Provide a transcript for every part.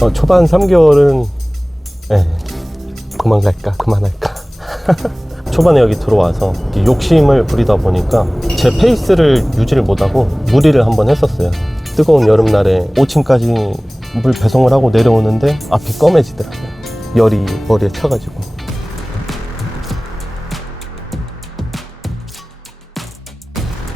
어, 초반 3개월은 예, 그만 갈까 그만할까. 초반에 여기 들어와서 이 욕심을 부리다 보니까 제 페이스를 유지를 못하고 무리를 한번 했었어요. 뜨거운 여름날에 5층까지 물 배송을 하고 내려오는데 앞이 검해지더라고요. 열이 머리에 차가지고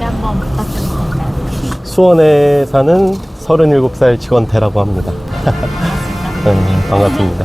소개 한번 부탁드려도 될까요? 수원에 사는 37살 직원 대라고 합니다 네, 반갑습니다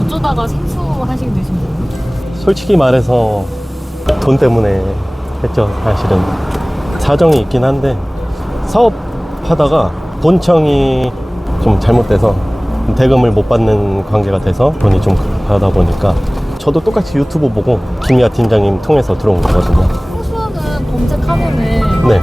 어쩌다가 생수 하시게 되신 거예요? 솔직히 말해서 돈 때문에 했죠 사실은 사정이 있긴 한데 사업하다가 본청이 좀 잘못돼서 대금을 못 받는 관계가 돼서 돈이 좀 급하다 보니까 저도 똑같이 유튜브 보고 김미아 팀장님 통해서 들어온 거거든요 검색하면은 네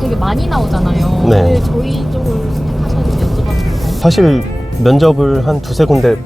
되게 많이 나오잖아요. 네. 왜 저희 쪽을 선택하셨는지 여쭤봐도 될까요? 사실 면접을 한 두세 군데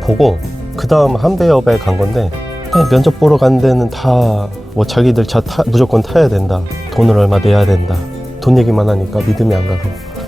보고 그 다음 한배업에 간 건데 그냥 면접 보러 간 데는 다 뭐 자기들 차 타- 무조건 타야 된다 돈을 얼마 내야 된다 돈 얘기만 하니까 믿음이 안 가서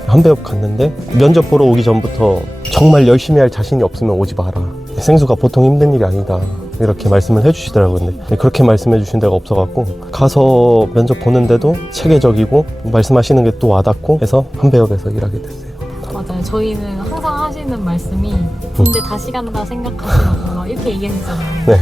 한배업 갔는데 면접 보러 오기 전부터 정말 열심히 할 자신이 없으면 오지 마라 생수가 보통 힘든 일이 아니다 이렇게 말씀을 해주시더라고요 근데 그렇게 말씀해 주신 데가 없어갖고 가서 면접 보는데도 체계적이고 말씀하시는 게 또 와닿고 해서 한배업에서 일하게 됐어요 맞아요. 저희는 항상 하시는 말씀이 군대 다시 간다 생각하시라고 막 이렇게 얘기하시잖아요. 네.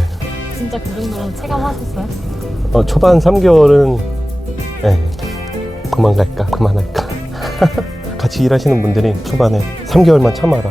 진짜 그 정도로 체감하셨어요? 어, 초반 3개월은 예, 그만 갈까 그만할까 같이 일하시는 분들이 초반에 3개월만 참아라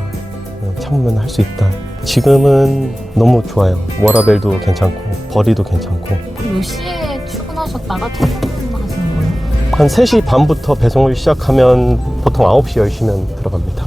어, 참으면 할 수 있다 지금은 너무 좋아요 워라벨도 괜찮고 벌이도 괜찮고 몇 시에 출근하셨다가 퇴근하시는 거예요? 한 3시 반부터 배송을 시작하면 보통 9시 10시면 들어갑니다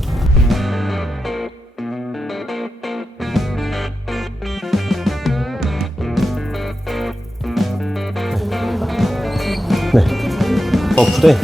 네 어플에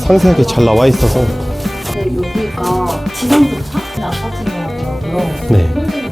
상세하게 잘 나와 있어서 네, 여기가 지상주차? 아파트냐고요. 네 근데 주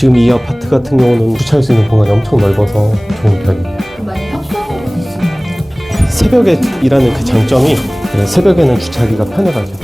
지금 이 아파트 같은 경우는 주차할 수 있는 공간이 엄청 넓어서 좋은 편이에요. 만약에 협소하고 있으면 새벽에 일하는 그 장점이 네, 새벽에는 주차하기가 편해가지고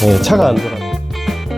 네, 차가 안 돌아.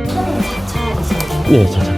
차는? 예, 자자.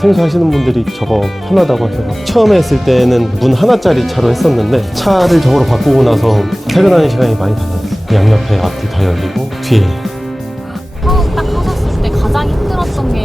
생소하시는 분들이 저거 편하다고 하셔서 처음에 했을 때는 문 하나짜리 차로 했었는데 차를 저거로 바꾸고 나서 퇴근하는 시간이 많이 달라졌어요. 양옆에 앞뒤 다 열리고 뒤에 가장 힘들었던 게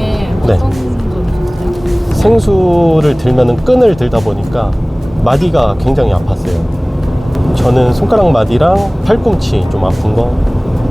네. 어떤 점이셨어요? 생수를 들면은 끈을 들다 보니까 마디가 굉장히 아팠어요. 저는 손가락 마디랑 팔꿈치 좀 아픈 거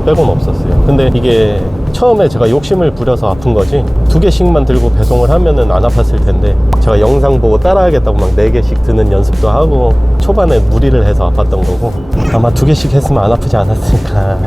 빼고는 없었어요. 근데 이게 처음에 제가 욕심을 부려서 아픈 거지 두 개씩만 들고 배송을 하면은 안 아팠을 텐데 제가 영상 보고 따라하겠다고 막 네 개씩 드는 연습도 하고 초반에 무리를 해서 아팠던 거고 아마 두 개씩 했으면 안 아프지 않았을까.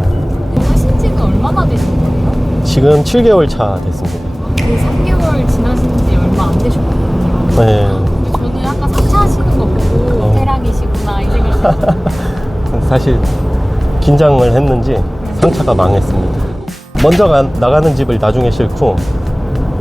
하신 지는 얼마나 되신 거예요? 지금 7개월 차 됐습니다. 그 3개월 지나신 지 얼마 안 되셨거든요. 네. 근데 저는 아까 상차하시는 거 보고 어. 대량이시구나 이 생각을 사실 긴장을 했는지 상차가 망했습니다. 먼저 가- 나가는 집을 나중에 싣고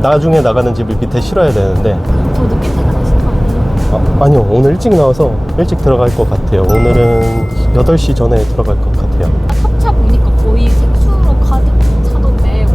나중에 나가는 집을 밑에 실어야 되는데 더 늦게 퇴근하신 거 아니에요? 아, 아니요 오늘 일찍 나와서 일찍 들어갈 것 같아요. 오늘은 8시 전에 들어갈 것 같아요. 탑차 보니까 거의 오늘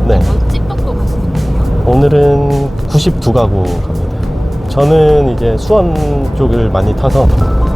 네. 몇집 정도 가시는 거예요? 오늘은 92가구 갑니다. 저는 이제 수원 쪽을 많이 타서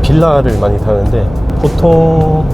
빌라를 많이 타는데 보통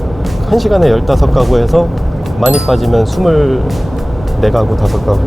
1시간에 15가구에서 많이 빠지면 24가구, 5가구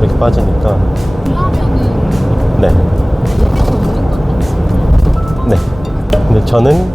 이렇게 빠지니까 그러면은 네. 건? 네. 근데 저는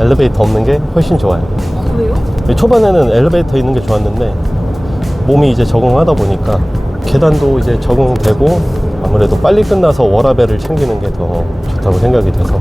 엘리베이터 없는 게 훨씬 좋아요. 어, 왜요? 초반에는 엘리베이터 있는 게 좋았는데 몸이 이제 적응하다 보니까 계단도 이제 적응되고 아무래도 빨리 끝나서 워라벨을 챙기는 게 더 좋다고 생각이 돼서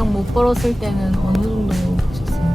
가장 못 벌었을 때는 어느 정도 보셨어요?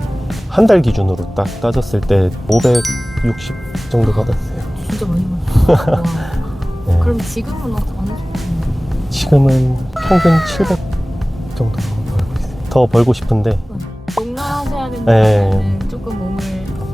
한 달 기준으로 딱 따졌을 때 560 정도 받았어요. 진짜 많이 받았어. 와. 네. 그럼 지금은 어느 정도? 지금은 평균 700 정도 벌고 있어요. 더 벌고 싶은데 용납하셔야 네. 된다면 조금 몸을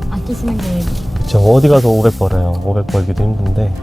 아끼시는 게 그쵸 어디 가서 500 벌어요. 500 벌기도 힘든데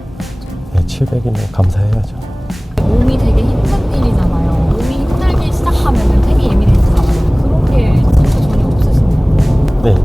네, 700이면 감사해야죠. 몸이 되게 일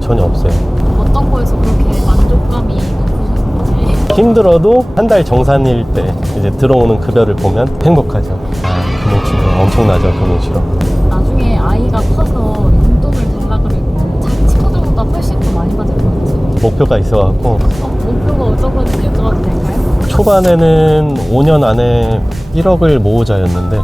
전혀 없어요. 어떤 거에서 그렇게 만족감이 높으셨는지 힘들어도 한 달 정산일 때 이제 들어오는 급여를 보면 행복하죠. 아 금융치료 엄청나죠 금융치료. 나중에 아이가 커서 용돈을 달라 그러고 자기 친구들보다 훨씬 더 많이 받을 것 같아요. 목표가 있어갖고 어, 목표가 어떤 건지 여쭤봐도 될까요? 초반에는 5년 안에 1억을 모으자였는데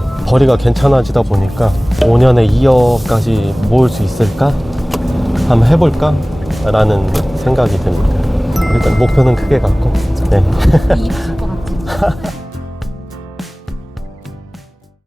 벌이가 괜찮아지다 보니까 5년에 2억까지 모을 수 있을까? 한번 해볼까? 라는 생각이 듭니다. 일단 목표는 크게 갖고 네.